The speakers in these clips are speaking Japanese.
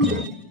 you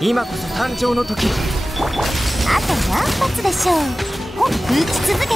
今こそ誕生の時。あと何発でしょう？ほ打ち続けて。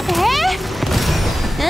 うん。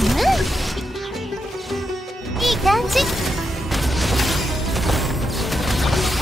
うん。いい感じ。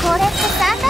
これって三段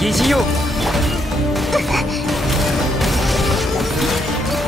疑似用。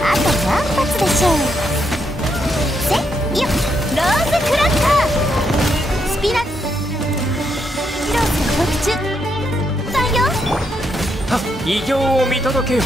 あと何発でしょう？偉業を見届けよ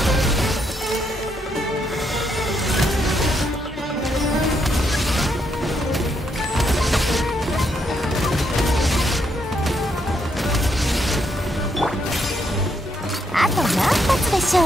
あと何発でしょう？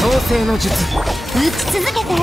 創世の術。打ち続けて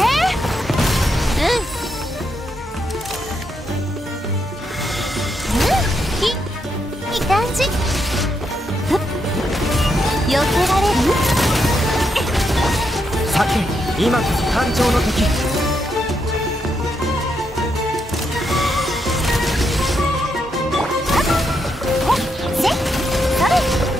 避けられる。さて今こそ誕生の時。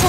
気を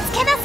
つけなさい。